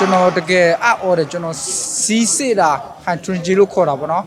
ကျွန်တော်တကယ်အအော်တယ်ကျွန်တော်စီးစစ်တာဟန်ထရင်ဂျီလို့ခေါ်တာပေါ့နော်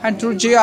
ဟန်ထရင်ဂျီက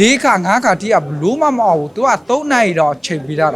၄ခါ၅ခါတိကဘလို့မှမအောင်ဘူးသူက3နိုင်တော့ချိန်ပြီးတာ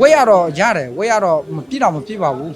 ဝက်ရတော့ရတယ်ဝက်ရတော့မပြည့်တော့မပြည့်ပါဘူး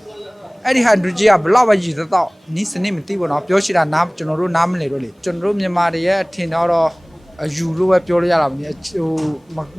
အဲ့ဒီဟန်ထရင်ဂျီကဘလောက်ပဲရည်သက်တော့နီးစနစ်မသိဘူးနော်ပြောရှိတာနားကျွန်တော်တို့နားမလည်တော့လေကျွန်တော်တို့မြန်မာတွေရဲ့အထင်တော့အယူလို့ပဲပြောလို့ရတာမင်းဟို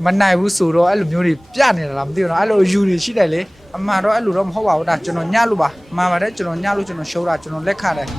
မနိုင်ဘူးဆိုတော့အဲ့လိုမျိုးတွေပြနေတာလားမသိဘူးနော်အဲ့လိုအယူတွေရှိတယ်လေ အမှန်တော့အဲ့လိုတော့မဟုတ်ပါဘူးဒါကျွန်တော်ညလို့ပါမှန်ပါတယ်ကျွန်တော်ညလို့ကျွန်တော်ရှုံးတာကျွန်တော်လက်ခံတယ်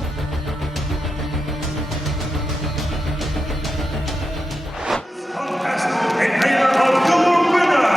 And here are your winner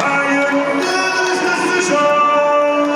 by unanimous decision,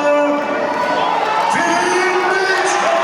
Team Mitchell.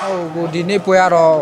ဟုတ်ကိုဒီနေ့ပွဲကတော့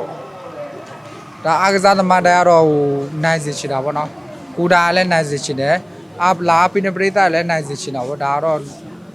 ဒါအားကစားသမားတိုင်းကတော့ဟိုနိုင်စေချင်တာပေါ့နော်ကိုဒါလည်းနိုင်စေချင်တယ် အပလာပိနပရိသတ်လည်းနိုင်စေချင်တာပေါ့ဒါကတော့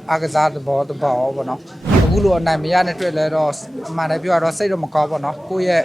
အားကစားသဘောတဘောပေါ့နော်အခုလိုအနိုင်မရတဲ့အတွက်လည်းတော့အမှန်တည်းပြောရတော့စိတ်တော့မကောင်းပေါ့နော်ကိုယ့်ရဲ့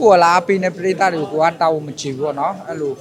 ကိုယ်လာပိနပရိသတ်တွေကိုကတောင်းမချီဘူးပေါ့နော်အဲ့လို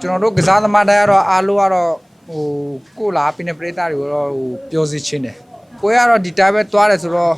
ကျွန်တော်တို့ကစားသမားတိုင်းကတော့အားလုံးကတော့ဟိုကိုလာပြနေပရိသတ်တွေကိုတော့ဟိုပြောစီချင်းတယ်ကိုရကတော့ဒီတိုင်းပဲသွားတယ်ဆိုတော့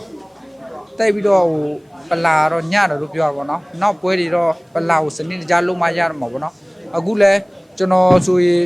တိတ်ပြီးတော့ဟိုပလာတော့ညတယ်လို့ပြောရပါတော့။နောက်ပွဲတွေတော့ပလာကိုစနစ်တကျလုံးမရတော့မှာပေါ့နော်။အခုလဲကျွန်တော်ဆိုရင်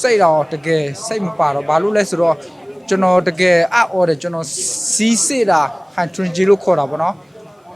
စိတ်တော့တကယ်စိတ်မပါတော့ဘာလို့လဲဆိုတော့ကျွန်တော်တကယ်အော်တယ်ကျွန်တော်စီးစေတာဟန်ထရဂျီလို့ခေါ်တာပေါ့နော်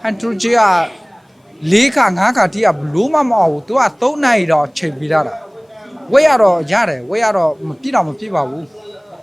ဟန်ထရဂျီကလေးခါငါးခါတိကဘလို့မှမအောင်ဘူး तू က3နိုင်တော့ချိန်ပြီးတာဝိတ်ရတော့ရတယ်ဝိတ်ရတော့မပြစ်တော့မပြစ်ပါဘူး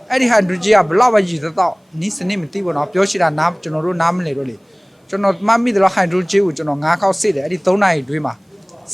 အဲ့ဒီဟန်ထရဂျီကဘလောက်ပဲရည်တော့နီးစနစ်မသိဘူးနော်ပြောရှိတာနားကျွန်တော်တို့နားမလည်တော့လေကျွန်တော်မှတ်မိတယ်လို့ဟန်ထရဂျီကိုကျွန်တော်ငါးခေါက်စစ်တယ်အဲ့ဒီ3နိုင်တွင်းမှာ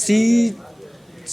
စီး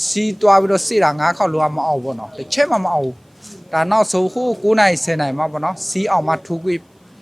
စီးသွားပြီးတော့စေ့တာ၅ခေါက်လိုအောင်မအောင်ဘောနော်တစ်ချက်မှမအောင်ဘူးဒါနောက်ဆိုဟို9နိုင်10နိုင်မှာဘောနော်စီးအောင်မှထူးပေး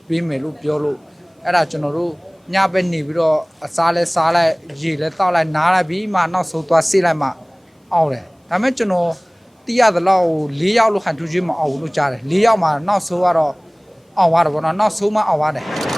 ပေးမယ်လို့ပြောလို့အဲ့ဒါကျွန်တော်တို့ညဘက်နေပြီးတော့အစားလဲစားလိုက်ရေလဲတောက်လိုက်နားလိုက်ပြီးမှနောက်ဆိုသွားစေ့လိုက်မှအောင်တယ်ဒါမဲ့ကျွန်တော်တိရသလောက်၄ယောက်လို့ဟန်ထူးချင်းမအောင်ဘူးလို့ကြားတယ်၄ယောက်မှာနောက်ဆိုကတော့အောင်သွားတယ်ဘောနော်နောက်ဆိုမှအောင်သွားတယ်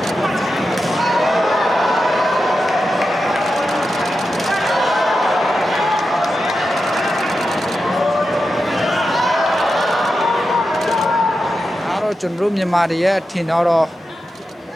ကျွန်တော်တို့မြန်မာတွေရဲ့အထင်တော့တော့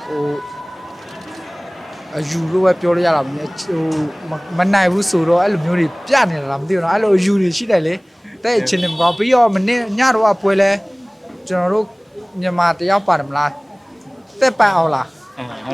ဟိုအယူလို့ပဲပြောလို့ရတာမင်းဟိုမမနိုင်ဘူးဆိုတော့အဲ့လိုမျိုးတွေပြနေတာလားမသိဘူးနော်အဲ့လိုအယူတွေရှိတယ်လေတဲ့အချင်းတွေမကောင်းပြီးတော့မနေ့ညတော့အပွဲလဲကျွန်တော်တို့မြန်မာတယောက်ပါတယ်မလားတက်ပန်အောင်လား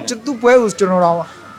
ကျွန်တော်သူ့ပွဲကိုကျွန်တော်တော့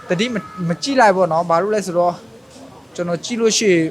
တတိမမကြည့်လိုက်ပေါ့နော်ဘာလို့လဲဆိုတော့ကျွန်တော်ကြည့်လို့ရှိရင်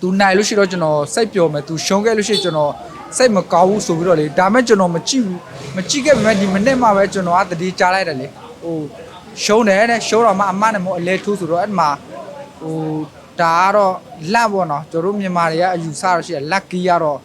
သူနိုင်လို့ရှိတော့ကျွန်တော်စိတ်ပျော်မယ်သူရှုံးခဲ့လို့ရှိရင်ကျွန်တော် စိတ်မကောင်းဘူးဆိုပြီးတော့လေဒါမဲ့ကျွန်တော်မကြည့်ဘူးမကြည့်ခဲ့ပေမဲ့ဒီမနေ့မှပဲကျွန်တော်ကတတိကြားလိုက်တယ်လေဟိုရှုံးတယ်တဲ့ရှုံးတော့မှအမနဲ့မို့အလဲထူးဆိုတော့အဲ့မှာဟိုဒါကတော့လက်ပေါ့နော်ကျွန်တော်တို့မြန်မာတွေကအယူဆတော့ရှိတယ်လက်ကီးကတော့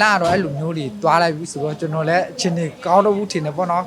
လက်တော့အဲ့လိုမျိုးတွေတွားလိုက်ပြီဆိုတော့ကျွန်တော်လည်းအချင်းနေကောင်းတော့ဘူးထင်တယ်ပေါ့နော်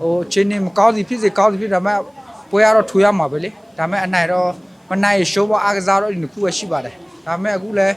ဟိုအချင်းနေမကောင်းစီဖြစ်စေကောင်းစီဖြစ်ဒါပေမဲ့ပွဲရတော့ထူရမှာပဲလေဒါပေမဲ့အနိုင်တော့မနိုင်ရှုံးပေါ်အားကစားတော့ဒီတစ်ခုပဲရှိပါတယ်ဒါပေမဲ့အခုလည်း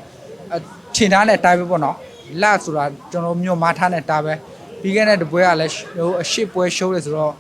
အထင်ထားတဲ့အတိုင်းပဲပေါ့နော် လက်ဆိုတာကျွန်တော်မြို့မာထားတဲ့အတိုင်းပဲပြီးခဲ့တဲ့တပွဲကလည်းဟိုအရှိပွဲရှုံးတယ်ဆိုတော့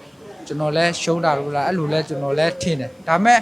ကျွန်တော်လဲရှုံးတာလို့လားအဲ့လိုလဲကျွန်တော်လဲထင်တယ်ဒါပေမဲ့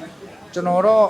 ကျွန်တော်တော့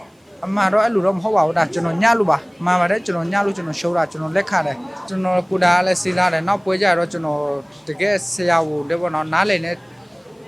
အမှန်တော့အဲ့လိုတော့မဟုတ်ပါဘူးဒါကျွန်တော်ညလို့ပါမှန်ပါတယ်ကျွန်တော်ညလို့ကျွန်တော်ရှုံးတာကျွန်တော်လက်ခံတယ်ကျွန်တော်ကိုဒါလည်းစဉ်းစားတယ်နောက်ပွဲကြတော့ကျွန်တော်တကယ်ဆရာကိုလည်းပေါ့နော်နားလည်နေ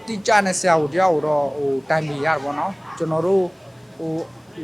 တိကျတဲ့ဆရာကိုတရားကိုတော့ဟိုတိုင်ပင်ရတယ်ပေါ့နော်ကျွန်တော်တို့ဟို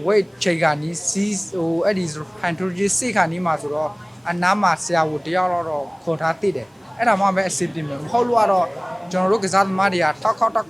weight ချိန်ကနီးစီးဟိုအဲ့ဒီ hydrogen စိတ်ခါနီးမှာဆိုတော့ အနားမှာဆရာကိုတယောက်တော့ခေါ်ထားသိတယ်အဲ့ဒါမှပဲအဆင်ပြေမယ်မဟုတ်လို့ကတော့ကျွန်တော်တို့ကစားသမားတွေကထောက်ခေါက်ထောက်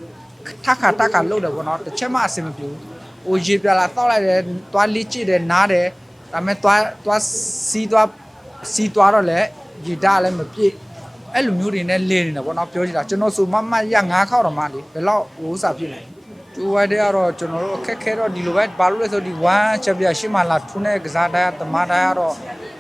ထခါတခါလှုပ်တယ်ပေါ့နော်တစ်ချက်မှအဆင်မပြေဘူးဟိုရေပြလာတောက်လိုက်တယ်သွားလိကျစ်တယ်နားတယ်ဒါပေမဲ့သွားသွားစီးသွားစီးသွားတော့လည်းရေဓာတ်လည်းမပြည့်အဲ့လိုမျိုးတွေနဲ့လေနေတာပေါ့နော်ပြောကြည့်တာကျွန်တော်ဆိုမမရ9ခေါက်တော့မှလေဘယ်လောက်ဥစားပြည့်နေလဲ 2 wide တွေကတော့ကျွန်တော်တို့အခက်ခဲတော့ဒီလိုပဲဘာလို့လဲဆိုဒီ1 championship မှာလာထုနဲ့ကစားတိုင်းတမားတိုင်းကတော့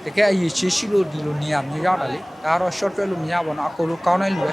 တကယ်အရေးရှိရှိလို့ဒီလိုနေရာမျိုးရောက်တာလေဒါကတော့ short တွက်လို့မရပါဘူးเนาะအကုန်လုံးကောင်းတဲ့လူပဲ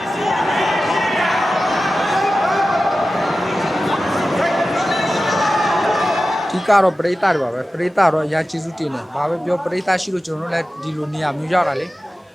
ဓိကတော့ပရိသတ်တွေပါပဲပရိသတ်တော့အရာကျေးဇူးတင်တယ်ဘာပဲပြောပရိသတ်ရှိလို့ကျွန်တော်တို့လည်းဒီလိုနေရာမျိုးရောက်တာလေ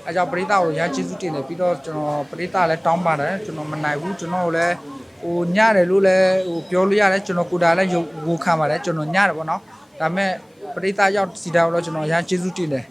အဲကြောင့်ပရိသတ်ကိုအရာကျေးဇူးတင်တယ်ပြီးတော့ကျွန်တော်ပရိသတ်လည်းတောင်းပန်တယ်ကျွန်တော်မနိုင်ဘူးကျွန်တော်လည်း ဟိုညတယ်လို့လည်းဟိုပြောလို့ရတယ်ကျွန်တော်ကိုယ်တာလည်းရုပ်ဝခံပါတယ်ကျွန်တော်ညတယ်ပေါ့နော်ဒါပေမဲ့ပရိသတ်ရောက်စီတာတော့ကျွန်တော်အရာကျေးဇူးတင်တယ်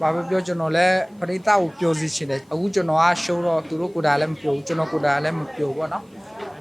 ဘာပဲပြောကျွန်တော်လည်းပရိသတ်ကိုပြောစီချင်တယ်အခုကျွန်တော်ကရှိုးတော့သူတို့ကိုယ်တိုင်လည်းမပြောဘူးကျွန်တော်ကိုယ်တိုင်လည်းမပြောဘူးပေါ့နော်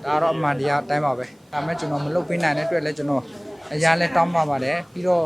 ဒါကတော့အမှန်တရားအတိုင်းပါပဲဒါပေမဲ့ကျွန်တော်မလုပ်ပေးနိုင်တဲ့အတွက်လည်းကျွန်တော်အရာလဲတောင်းပါပါတယ်ပြီးတော့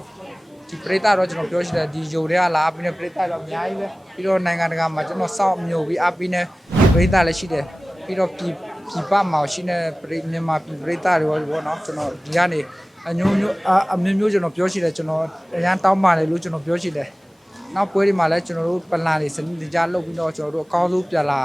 ဒီပရိသတ်တော့ကျွန်တော်ပြောရှိတယ်ဒီယိုတွေကလာပြီးနေပရိသတ်တော့အများကြီးပဲပြီးတော့နိုင်ငံတကာမှာကျွန်တော်စောင့်မျိုးပြီးအပြီးနေပရိသတ်လည်းရှိတယ်ပြီးတော့ပြည် ပြည်ပမှာရှိနေပရိမြန်မာပြည်ပရိသတ်တွေပေါ့နော်ကျွန်တော်ဒီကနေအမျိုးမျိုးအမျိုးမျိုးကျွန်တော်ပြောရှိတယ်ကျွန်တော်အရန်တောင်းပါတယ်လို့ကျွန်တော်ပြောရှိတယ်နောက်ပွဲတွေမှာလည်းကျွန်တော်တို့ပလန်တွေစနစ်တကျလုပ်ပြီးတော့ကျွန်တော်တို့အကောင်းဆုံးပြန်လာ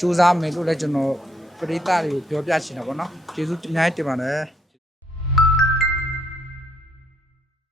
စူးစမ်းမယ်လို့လည်းကျွန်တော်ပရိသတ်တွေကိုပြောပြချင်တာပေါ့နော်ကျေးဇူးအများကြီးတင်ပါတယ်